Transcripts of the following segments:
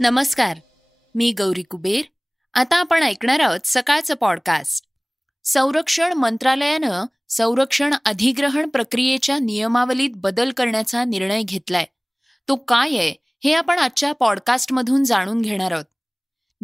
नमस्कार मी गौरी कुबेर. आता आपण ऐकणार आहोत सकाळचं पॉडकास्ट संरक्षण मंत्रालयानं संरक्षण अधिग्रहण प्रक्रियेच्या नियमावलीत बदल करण्याचा निर्णय घेतलाय. तो काय आहे हे आपण आजच्या पॉडकास्टमधून जाणून घेणार आहोत.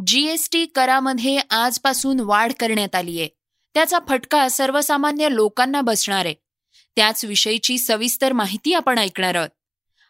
जीएसटी करामध्ये आजपासून वाढ करण्यात आली आहे त्याचा फटका सर्वसामान्य लोकांना बसणार आहे. त्याच विषयीची सविस्तर माहिती आपण ऐकणार आहोत.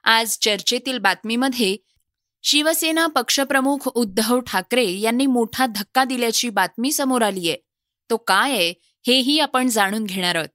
आज चर्चेतील बातमीमध्ये शिवसेना पक्षप्रमुख उद्धव ठाकरे यांनी मोठा धक्का दिल्याची बातमी समोर आलीये तो काय आहे हेही आपण जाणून घेणार आहोत.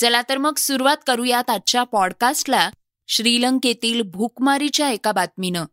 चला तर मग सुरुवात करूयात आजच्या पॉडकास्टला श्रीलंकेतील भूकमारीच्या एका बातमीनं.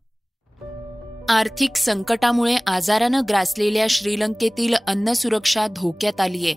आर्थिक संकटामुळे आजारानं ग्रासलेल्या श्रीलंकेतील अन्न सुरक्षा धोक्यात आलीये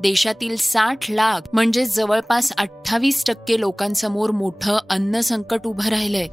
देशातील साठ लाख म्हणजे जवळपास अठ्ठावीस टक्के लोकांसमोर मोठं अन्न संकट उभं राहिलंय.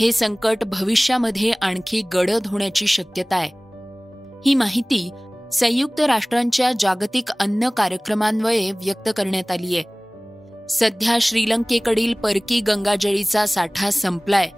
हे संकट भविष्यामध्ये आणखी गडद होण्याची शक्यता आहे. ही माहिती संयुक्त राष्ट्रांच्या जागतिक अन्न कार्यक्रमान्वये व्यक्त करण्यात आली आहे. सध्या श्रीलंकेकडील परकी गंगाजळीचा साठा संपलाय.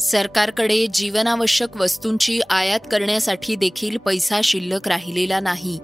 सरकारकडे जीवनावश्यक वस्तूंची आयात करण्यासाठी देखील पैसा शिल्लक राहिलेला नाही.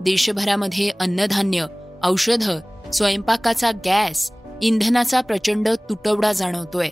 देशभरामध्ये अन्नधान्य औषधं स्वयंपाकाचा गॅस इंधनाचा प्रचंड तुटवडा जाणवतोय.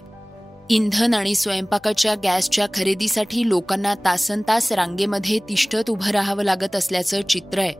इंधन आणि स्वयंपाकाच्या गॅसच्या खरेदीसाठी लोकांना तासन तास रांगेमध्ये तिष्ठत उभं राहावं लागत असल्याचं चित्र आहे.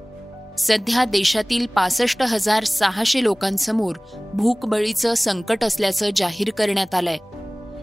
सध्या देशातील पासष्ट हजार सहाशे लोकांसमोर भूकबळीचं संकट असल्याचं जाहीर करण्यात आलंय.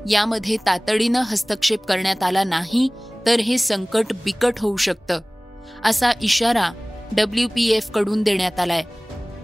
यामध्ये तातडीनं हस्तक्षेप करण्यात आला नाही तर हे संकट बिकट होऊ शकतं असा इशारा डब्ल्यू पी एफकडून देण्यात आलाय.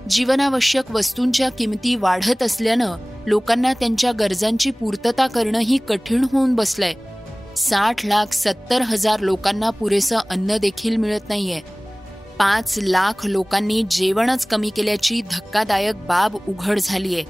जीवनावश्यक वस्तूंच्या किमती वाढत असल्यानं लोकांना त्यांच्या गरजांची पूर्तता करणंही कठीण होऊन बसलंय. साठ लाख सत्तर हजार लोकांना पुरेसं अन्न देखील मिळत नाहीये. पाच लाख लोकांनी जेवणच कमी केल्याची धक्कादायक बाब उघड झालीय.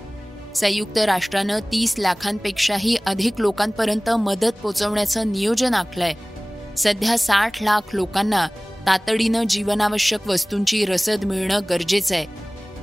संयुक्त राष्ट्रानं तीस लाखांपेक्षाही अधिक लोकांपर्यंत मदत पोचवण्याचं नियोजन आखलंय. सध्या साठ लाख लोकांना तातडीनं जीवनावश्यक वस्तूंची रसद मिळणं गरजेचं आहे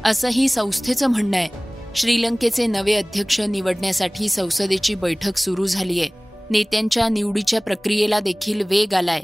असंही संस्थेचं म्हणणं आहे श्रीलंकेचे नवे अध्यक्ष निवडण्यासाठी संसदेची बैठक सुरू झालीय. नेत्यांच्या निवडीच्या प्रक्रियेला देखील वेग आलाय.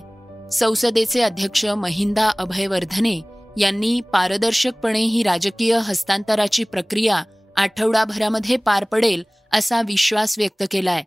संसदेचे अध्यक्ष महिंदा अभयवर्धने यांनी पारदर्शकपणे ही राजकीय हस्तांतराची प्रक्रिया आठवडाभरामध्ये पार पडेल असा विश्वास व्यक्त केलाय.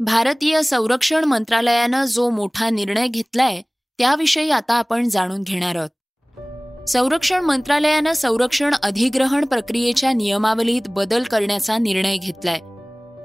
भारतीय संरक्षण मंत्रालयानं जो मोठा निर्णय घेतलाय त्याविषयी आता आपण जाणून घेणार आहोत. संरक्षण मंत्रालयानं संरक्षण अधिग्रहण प्रक्रियेच्या नियमावलीत बदल करण्याचा निर्णय घेतलाय.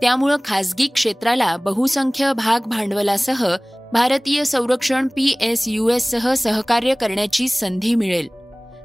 त्यामुळं खासगी क्षेत्राला बहुसंख्य भाग भांडवलासह भारतीय संरक्षण पी एस यू एस सह सहकार्य करण्याची संधी मिळेल.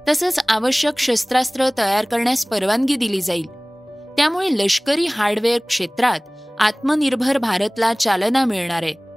तसंच आवश्यक शस्त्रास्त्र तयार करण्यास परवानगी दिली जाईल. त्यामुळे लष्करी हार्डवेअर क्षेत्रात आत्मनिर्भर भारतला चालना मिळणार आहे.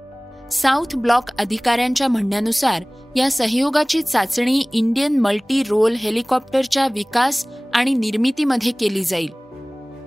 साऊथ ब्लॉक अधिकाऱ्यांच्या म्हणण्यानुसार या सहयोगाची चाचणी इंडियन मल्टी रोल हेलिकॉप्टरच्या विकास आणि निर्मितीमध्ये केली जाईल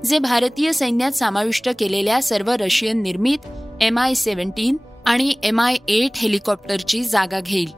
जे भारतीय सैन्यात समाविष्ट केलेल्या सर्व रशियन निर्मित एम आय सेव्हन्टीन आणि एम आय एट हेलिकॉप्टरची जागा घेईल.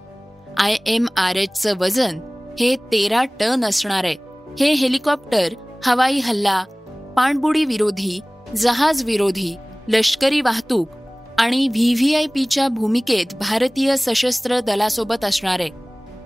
आय एम आर एचचं वजन हे तेरा टन असणार आहे. हे हेलिकॉप्टर हवाई हल्ला पाणबुडी विरोधी जहाज विरोधी लष्करी वाहतूक आणि व्ही व्ही आय पीच्या भूमिकेत भारतीय सशस्त्र दलासोबत असणारे.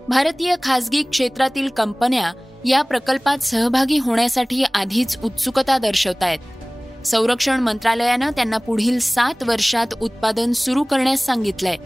भारतीय खासगी क्षेत्रातील कंपन्या या प्रकल्पात सहभागी होण्यासाठी आधीच उत्सुकता दर्शवतायत. आहेत संरक्षण मंत्रालयानं त्यांना पुढील सात वर्षात उत्पादन सुरू करण्यास सांगितलंय.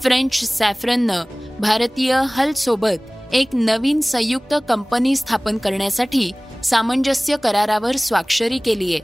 फ्रेंच सॅफ्रननं भारतीय हलसोबत एक नवीन संयुक्त कंपनी स्थापन करण्यासाठी सामंजस्य करारावर स्वाक्षरी केलीय.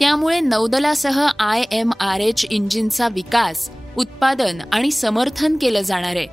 त्यामुळे नौदलासह आय एम आर एच इंजिनचा विकास उत्पादन आणि समर्थन केलं जाणार आहे.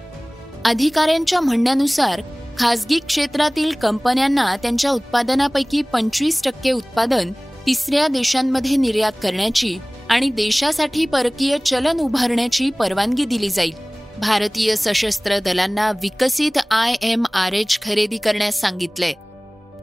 अधिकाऱ्यांच्या म्हणण्यानुसार खासगी क्षेत्रातील कंपन्यांना त्यांच्या उत्पादनापैकी पंचवीस टक्के उत्पादन तिसऱ्या देशांमध्ये निर्यात करण्याची आणि देशासाठी परकीय चलन उभारण्याची परवानगी दिली जाईल. भारतीय सशस्त्र दलांना विकसित आय एम आर एच खरेदी करण्यास सांगितलंय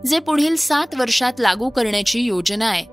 जे पुढील सात वर्षात लागू करण्याची योजना आहे.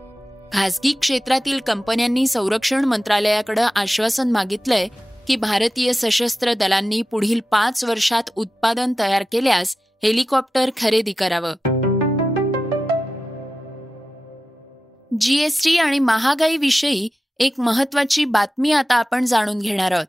खासगी क्षेत्रातील कंपन्यांनी संरक्षण मंत्रालयाकडे आश्वासन मागितलंय की भारतीय सशस्त्र दलांनी पुढील पाच वर्षात उत्पादन तयार केल्यास हेलिकॉप्टर खरेदी करावं. जीएसटी आणि महागाईविषयी एक महत्वाची बातमी आता आपण जाणून घेणार आहोत.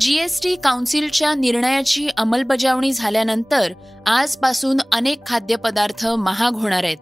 जीएसटी काउन्सिलच्या निर्णयाची अंमलबजावणी झाल्यानंतर आजपासून अनेक खाद्यपदार्थ महाग होणार आहेत.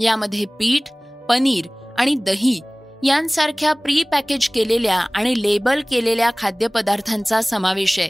यामध्ये पीठ पनीर आणि दही यांसारख्या प्री पॅकेज केलेल्या आणि लेबल केलेल्या खाद्यपदार्थांचा समावेश आहे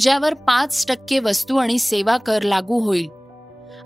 ज्यावर पाच टक्के वस्तू आणि सेवा कर लागू होईल.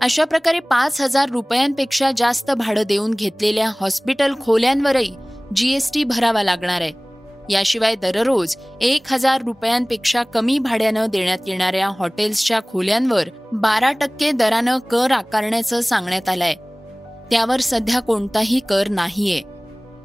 अशा प्रकारे पाच हजार रुपयांपेक्षा जास्त भाडं देऊन घेतलेल्या हॉस्पिटल खोल्यांवरही जीएसटी भरावा लागणार आहे. याशिवाय दररोज एक हजार रुपयांपेक्षा कमी भाड्यानं देण्यात येणाऱ्या हॉटेल्सच्या खोल्यांवर बारा टक्के दरानं कर आकारण्याचं सांगण्यात आलंय. त्यावर सध्या कोणताही कर नाहीये.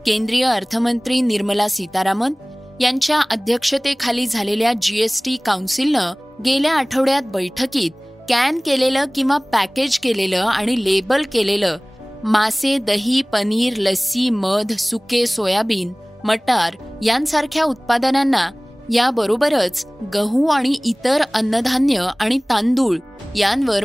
केंद्रीय अर्थमंत्री निर्मला सीतारामन यांच्या अध्यक्षतेखाली झालेल्या जीएसटी काउन्सिलनं गेल्या आठवड्यात बैठकीत कॅन केलेलं किंवा पॅकेज केलेलं आणि लेबल केलेलं मासे दही पनीर लस्सी मध सुके सोयाबीन मटार यांसारख्या उत्पादनांना याबरोबरच गहू आणि इतर अन्नधान्य आणि तांदूळ यांवर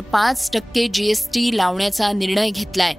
पाच टक्के जीएसटी लावण्याचा निर्णय घेतलाय.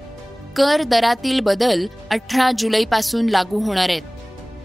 कर दरातील बदल अठरा जुलैपासून लागू होणार आहेत.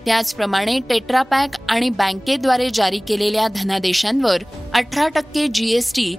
त्याचप्रमाणे टेट्रापॅक आणि बँकेद्वारे जारी केलेल्या धनादेशांवर अठरा टक्के जीएसटी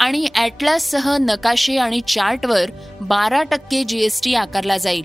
आणि ॲटलाससह नकाशे आणि चार्टवर बारा टक्के जीएसटी आकारला जाईल.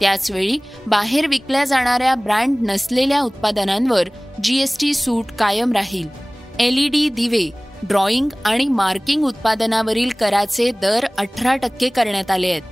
त्याचवेळी बाहेर विकल्या जाणाऱ्या ब्रँड नसलेल्या उत्पादनांवर जीएसटी सूट कायम राहील. एलईडी दिवे ड्रॉइंग आणि मार्किंग उत्पादनावरील कराचे दर अठरा टक्के करण्यात आले आहेत.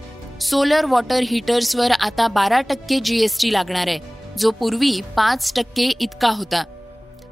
सोलर वॉटर हीटर्सवर आता बारा टक्के जीएसटी लागणार आहे जो पूर्वी पाच टक्के इतका होता.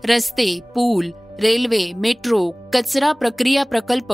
रस्ते पूल रेल्वे मेट्रो कचरा प्रक्रिया प्रकल्प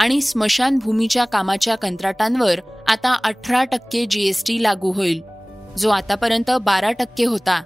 आणि स्मशानभूमीच्या कामाच्या कंत्राटांवर आता अठरा टक्के जीएसटी लागू होईल जो आतापर्यंत बारा टक्के होता.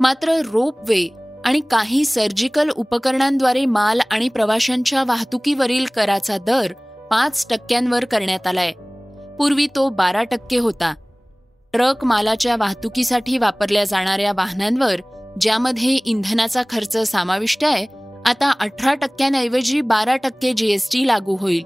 मात्र रोप वे आणि काही सर्जिकल उपकरणांद्वारे माल आणि प्रवाशांच्या वाहतुकीवरील कराचा दर पाच टक्क्यांवर करण्यात आलाय. पूर्वी तो बारा टक्के होता. ट्रक मालाच्या वाहतुकीसाठी वापरल्या जाणाऱ्या वाहनांवर ज्यामध्ये इंधनाचा खर्च समाविष्ट आहे आता अठरा टक्क्यांऐवजी बारा टक्के जीएसटी लागू होईल.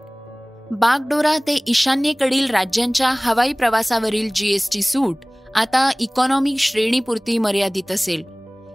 बागडोरा ते ईशान्येकडील राज्यांच्या हवाई प्रवासावरील जीएसटी सूट आता इकॉनॉमिक श्रेणीपुरती मर्यादित असेल.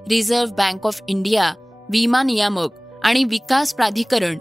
रिझर्व्ह बँक ऑफ इंडिया विमा नियामक आणि विकास प्राधिकरण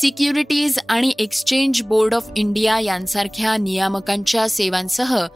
सिक्युरिटीज आणि एक्सचेंज बोर्ड ऑफ इंडिया यांसारख्या नियामकांच्या सेवांसह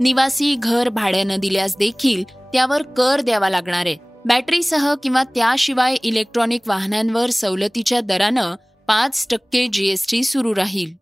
निवासी घर भाड्यानं दिल्यास देखील त्यावर कर द्यावा लागणार आहे. बॅटरीसह किंवा त्याशिवाय इलेक्ट्रॉनिक वाहनांवर सवलतीच्या दरानं पाच टक्के जीएसटी सुरू राहील.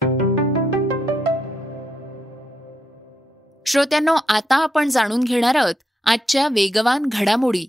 श्रोत्यांनो आता आपण जाणून घेणार आहोत आजच्या वेगवान घडामोडी.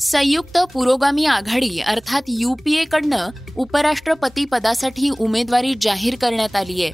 संयुक्त पुरोगामी आघाडी अर्थात युपीएकडनं उपराष्ट्रपती पदासाठी उमेदवारी जाहीर करण्यात आली आहे.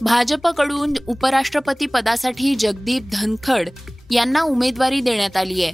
भाजपकडून उपराष्ट्रपती पदासाठी जगदीप धनखड यांना उमेदवारी देण्यात आली आहे.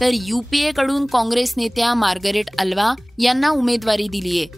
तर युपीएकडून काँग्रेस नेत्या मार्गरेट अल्वा यांना उमेदवारी दिली आहे.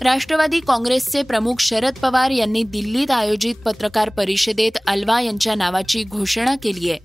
राष्ट्रवादी काँग्रेसचे प्रमुख शरद पवार यांनी दिल्लीत आयोजित पत्रकार परिषदेत अल्वा यांच्या नावाची घोषणा केली आहे.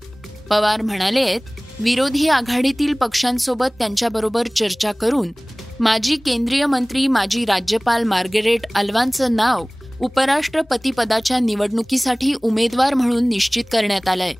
पवार म्हणाले विरोधी आघाडीतील पक्षांसोबत त्यांच्याबरोबर चर्चा करून माजी केंद्रीय मंत्री माजी राज्यपाल मार्गरेट अल्वांचं नाव उपराष्ट्रपती पदाच्या निवडणुकीसाठी उमेदवार म्हणून निश्चित करण्यात आलंय.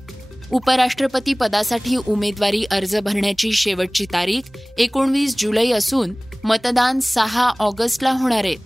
उपराष्ट्रपती पदासाठी उमेदवारी अर्ज भरण्याची शेवटची तारीख एकोणवीस जुलै असून मतदान सहा ऑगस्टला होणार आहे.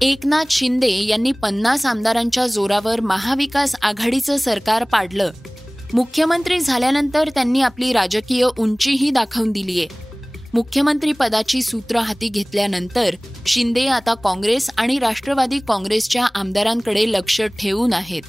एकनाथ शिंदे यांनी पन्नास आमदारांच्या जोरावर महाविकास आघाडीचं सरकार पाडलं. मुख्यमंत्री झाल्यानंतर त्यांनी आपली राजकीय उंचीही दाखवून दिलीय. मुख्यमंत्री पदाची सूत्र हाती घेतल्यानंतर शिंदे आता काँग्रेस आणि राष्ट्रवादी काँग्रेसच्या आमदारांकडे लक्ष ठेवून आहेत.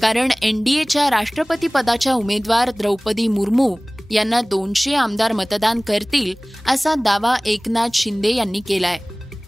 कारण एनडीएच्या राष्ट्रपती पदाच्या उमेदवार द्रौपदी मुर्मू यांना दोनशे आमदार मतदान करतील असा दावा एकनाथ शिंदे यांनी केलाय.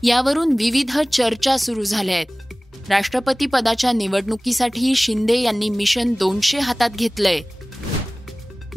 यावरून विविध चर्चा सुरू झाल्या आहेत. राष्ट्रपती पदाच्या निवडणुकीसाठी शिंदे यांनी मिशन दोनशे हातात घेतलंय.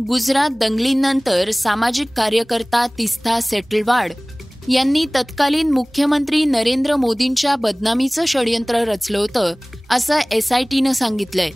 गुजरात दंगलींनंतर सामाजिक कार्यकर्ता तिस्ता सेटलवाड यांनी तत्कालीन मुख्यमंत्री नरेंद्र मोदींच्या बदनामीचं षडयंत्र रचलं होतं असं एसआयटीनं सांगितलंय.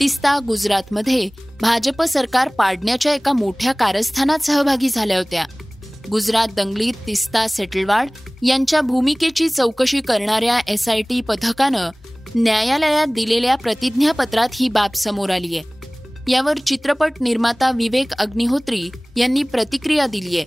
तिस्ता गुजरातमध्ये भाजप सरकार पाडण्याच्या एका मोठ्या कारस्थानात सहभागी झाल्या होत्या. गुजरात दंगलीत तिस्ता सेटलवाड यांच्या भूमिकेची चौकशी करणाऱ्या एस आय टी पथकानं न्यायालयात दिलेल्या प्रतिज्ञापत्रात ही बाब समोर आली आहे. यावर चित्रपट निर्माता विवेक अग्निहोत्री यांनी प्रतिक्रिया दिली आहे.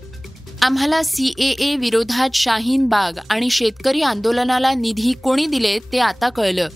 आम्हाला सी ए ए विरोधात शाहीन बाग आणि शेतकरी आंदोलनाला निधी कोणी दिले ते आता कळलं.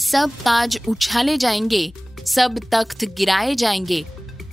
सब ताज उछाले जाएंगे सब तख्त गिराए जाएंगे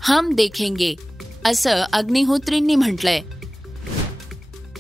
हम देखेंगे असं अग्निहोत्रींनी म्हटलंय.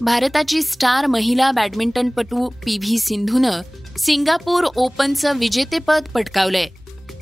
भारताची स्टार महिला बॅडमिंटनपटू पी व्ही सिंधूनं सिंगापूर ओपनचं विजेतेपद पटकावलंय.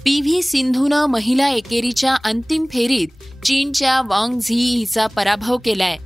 पी व्ही सिंधूनं महिला एकेरीच्या अंतिम फेरीत चीनच्या वांग झी हिचा पराभव केलाय.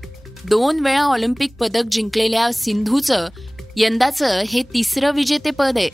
दोन वेळा ऑलिम्पिक पदक जिंकलेल्या सिंधूचं यंदाचं हे तिसरं विजेतेपद आहे.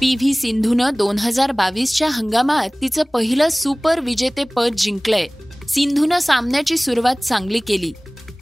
पी व्ही सिंधूनं दोन हजार बावीसच्या हंगामात तिचं पहिलं सुपर विजेतेपद जिंकलंय. सिंधूनं सामन्याची सुरुवात चांगली केली.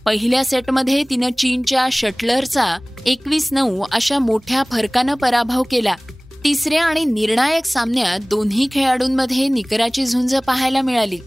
पहिल्या सेटमध्ये तिनं चीनच्या शटलरचा एकवीस नऊ अशा मोठ्या फरकानं पराभव केला. तिसऱ्या आणि निर्णायक सामन्यात दोन्ही खेळाडूंमध्ये निकराची झुंज पाहायला मिळाली.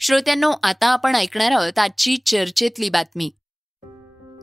श्रोत्यांनो आता आपण ऐकणार आहोत आजची चर्चेतली बातमी.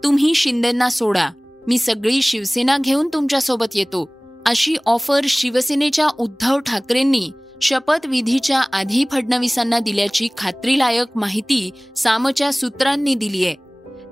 तुम्ही शिंदेंना सोडा. मी सगळी शिवसेना घेऊन तुमच्यासोबत येतो. अशी ऑफर शिवसेनेच्या उद्धव ठाकरेंनी शपथविधीच्या आधी फडणवीसांना दिल्याची खात्रीलायक माहिती सामच्या सूत्रांनी दिलीय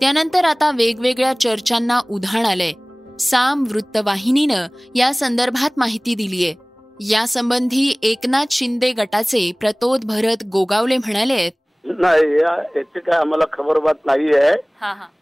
त्यानंतर आता वेगवेगळ्या चर्चांना उधाण आलंय. साम वृत्तवाहिनीनं या संदर्भात माहिती दिलीय यासंबंधी एकनाथ शिंदे गटाचे प्रतोद भरत गोगावले म्हणाले नाही या याची काय आम्हाला खबरबात नाही आहे.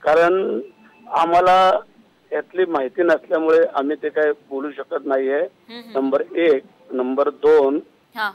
कारण आम्हाला यातली माहिती नसल्यामुळे आम्ही ते काय बोलू शकत नाहीये. नंबर एक नंबर दोन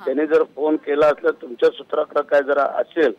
त्याने जर फोन केला असला तुमच्या सूत्राकडे काय जरा असेल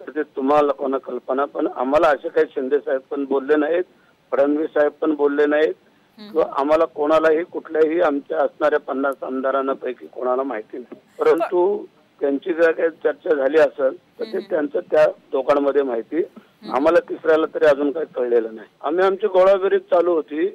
तर ते तुम्हाला लोकांना कल्पना पण आम्हाला असे काही शिंदे साहेब पण बोलले नाहीत फडणवीस साहेब पण बोलले नाहीत. किंवा आम्हाला कोणालाही कुठल्याही आमच्या असणाऱ्या पन्नास आमदारांना पैकी कोणाला माहिती नाही. परंतु त्यांची जर काही चर्चा झाली असेल तर ते त्यांचं त्या दोघांमध्ये माहिती आम्हाला तिसऱ्याला तरी अजून काही कळलेलं नाही. आम्ही आमची गोळाबेरीज चालू होती.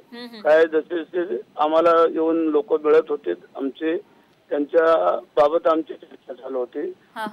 काय जसे जसे आम्हाला येऊन लोक मिळत होते आमचे त्यांच्या बाबत आमची चर्चा चालू होती.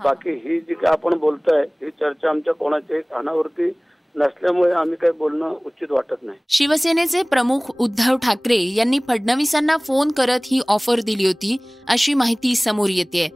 बाकी ही जी काय आपण बोलताय ही चर्चा आमच्या कोणाच्याही कानावरती नसल्यामुळे आम्ही काही बोलणं उचित वाटत नाही. शिवसेनेचे प्रमुख उद्धव ठाकरे यांनी फडणवीसांना फोन करत ही ऑफर दिली होती अशी माहिती समोर येते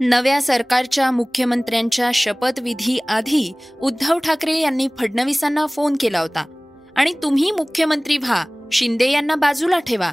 नव्या सरकारच्या मुख्यमंत्र्यांच्या शपथविधी आधी उद्धव ठाकरे यांनी फडणवीसांना फोन केला होता. आणि तुम्ही मुख्यमंत्री व्हा शिंदे यांना बाजूला ठेवा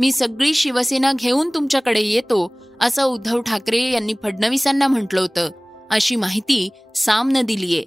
मी सगळी शिवसेना घेऊन तुमच्याकडे येतो असं उद्धव ठाकरे यांनी फडणवीसांना म्हटलं होतं. अशी माहिती सामनं दिलीये.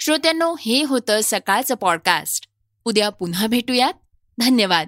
श्रोत्यांनो हे होतं सकाळचं पॉडकास्ट उद्या पुन्हा भेटूयात. धन्यवाद.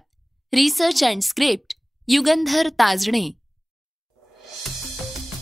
Research and script Yugandhar Tajne.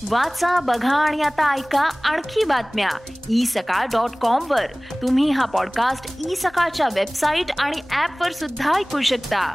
वाचा बघा आणि आता ऐका आणखी बातम्या. ई सकाळ डॉट कॉम वर. तुम्ही हा पॉडकास्ट ई सकाळच्या वेबसाईट आणि ऍप वर सुद्धा ऐकू शकता.